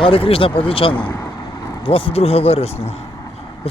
Гарі Кришна Подвічана. 22 вересня.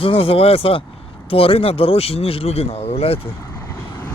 Це називається тварина дорожче, ніж людина, уявляєте?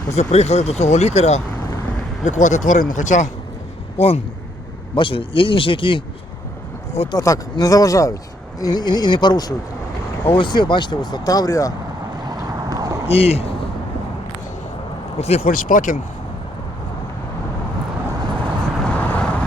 Ось приїхали до цього лікаря лікувати тварину, хоча он, бачите, є інші, які от так не заважають і, і, і не порушують. А ось ці, бачите, ось Таврія і оцей Фольксваген.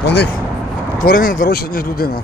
У них тварина дорожча, ніж людина.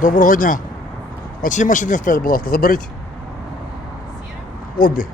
Доброго дня. А чиї машини стоять, будь ласка, заберіть. Обі.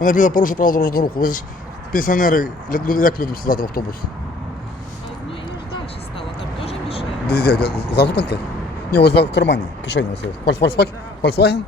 Вона біля порушує право дорожнього руху. Ви ж пенсіонери, як людям сідати в автобус? Ну я ж дальше стала, там тоже мешает. Де, де? Ні, ось в кармані, в кишені. ось. Volkswagen? Volkswagen?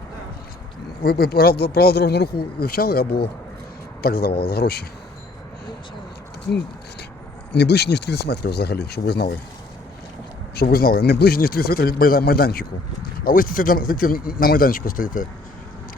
Ви, ви право дорожнього руху вивчали або так здавали за гроші? Ну, Не ближче, ніж 30 метрів взагалі, щоб ви знали. Щоб ви знали, не ближче, ніж 30 метрів від майданчику. А ви стоїте на, майданчику стоїте.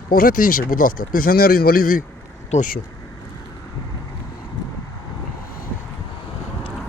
Поважайте інших, будь ласка, пенсіонери, інваліди тощо.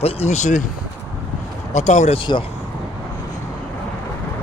Та інші. Чия?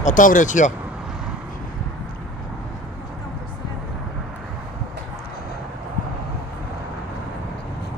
А Таврія чия?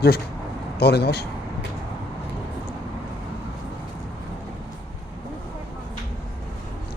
Дівчинка, Таврія не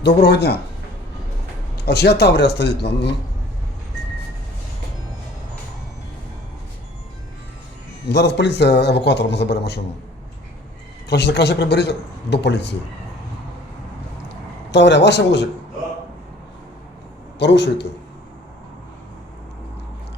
Доброго дня. А чия Таврія стоїть на? ну? Зараз поліція евакуатором забере машину. Краще, краще приберіть до поліції. Таврія, ваша вуличок? Так. Порушуєте.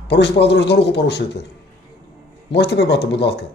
Порушуйте право дорожнього руху, порушуєте. Можете прибрати, будь ласка.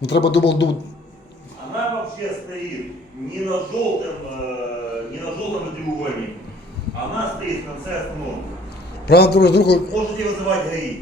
Ну треба дубл дуб. Она вообще стоит не на желтом, э, не на желтом треугольнике. Она стоит в конце остановки. Право дорожнього руху. Можете вызывать ГАИ.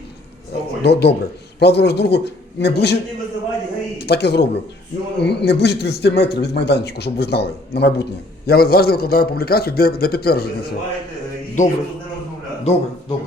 Спокойно. До- Добре. Право дорожнього руху не ближче. Можете вызывать ГАИ. Так я зроблю. Н- Не ближче 30 метрів від майданчику, щоб ви знали на майбутнє. Я завжди викладаю публікацію, де, де підтвердження цього. Вызываете ГАИ. Добре. Я буду з ними розмовляти. Добре, добре.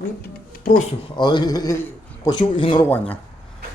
Ну, Просю, але е, е, почув ігнорування.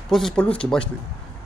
Просиш по-людськи, бачите,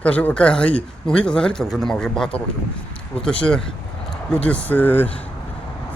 каже, яка ГАІ. Ну ГАІ взагалі там вже немає, вже багато років. Просто ще люди з, е,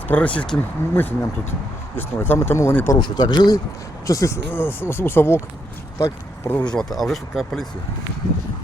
з проросійським мисленням тут існують. Саме тому вони порушують. Так, жили часи с- у совок, так продовжувати, а вже викликає поліцію.